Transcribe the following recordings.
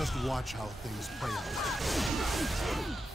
just watch how things play out.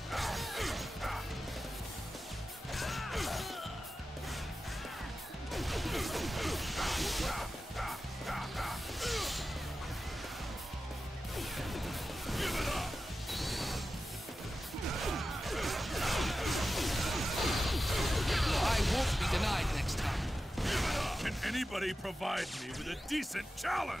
Anybody provide me with a decent challenge?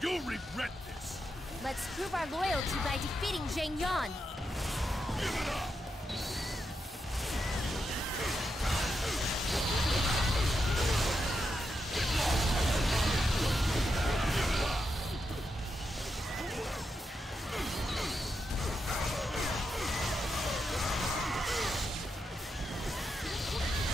You'll regret this. Let's prove our loyalty by defeating Zheng Yan. We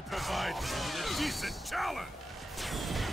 anybody provide a decent challenge?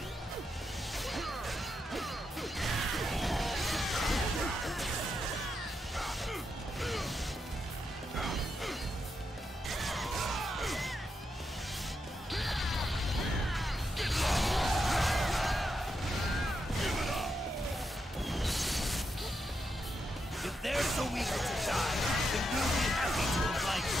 If they're so eager to die, then we'll be happy to oblige you.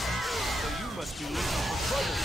So you must be looking for trouble.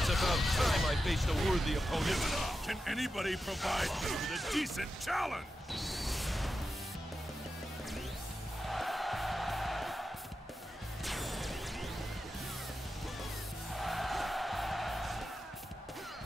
It's about time I faced a worthy opponent. Can anybody provide me with a decent challenge?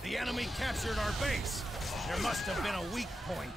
The enemy captured our base. There must have been a weak point.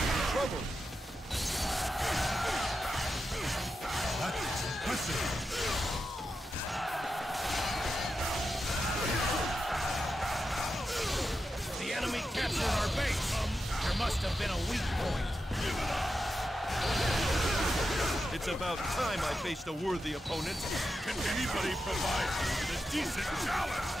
About time I faced a worthy opponent. Can anybody provide me with a decent challenge?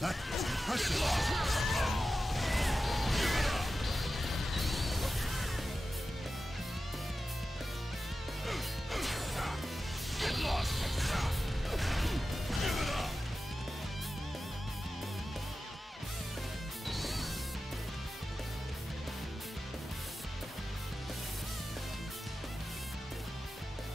That was impressive.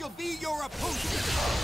Shall be your opponent!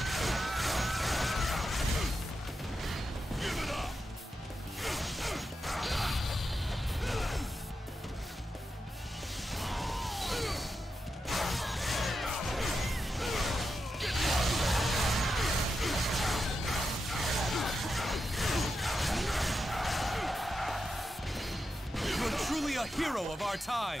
A hero of our time.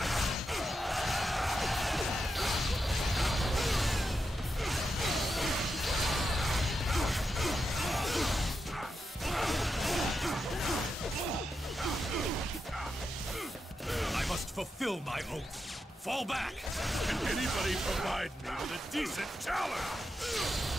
Must fulfill my oath. Fall back! Can anybody provide me with a decent challenge?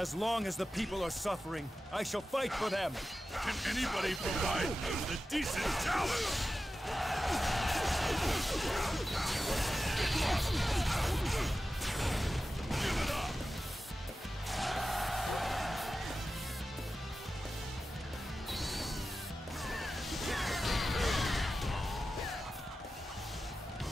As long as the people are suffering, I shall fight for them. Can anybody provide me with a decent challenge?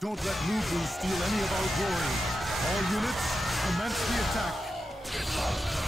Don't let Mugu steal any of our glory. All units, commence the attack.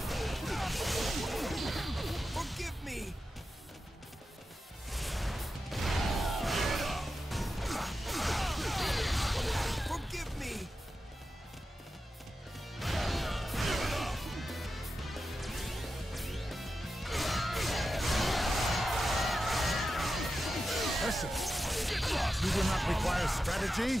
Strategy?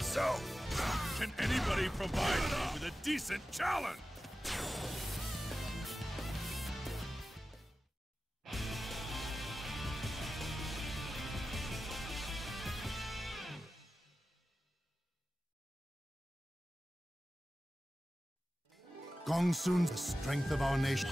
So, can anybody provide me with a decent challenge? Gongsun, the strength of our nation.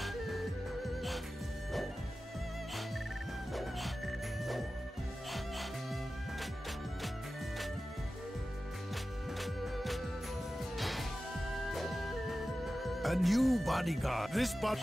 A new bodyguard. This bot.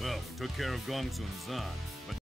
Well, we took care of Gongsun Zan, but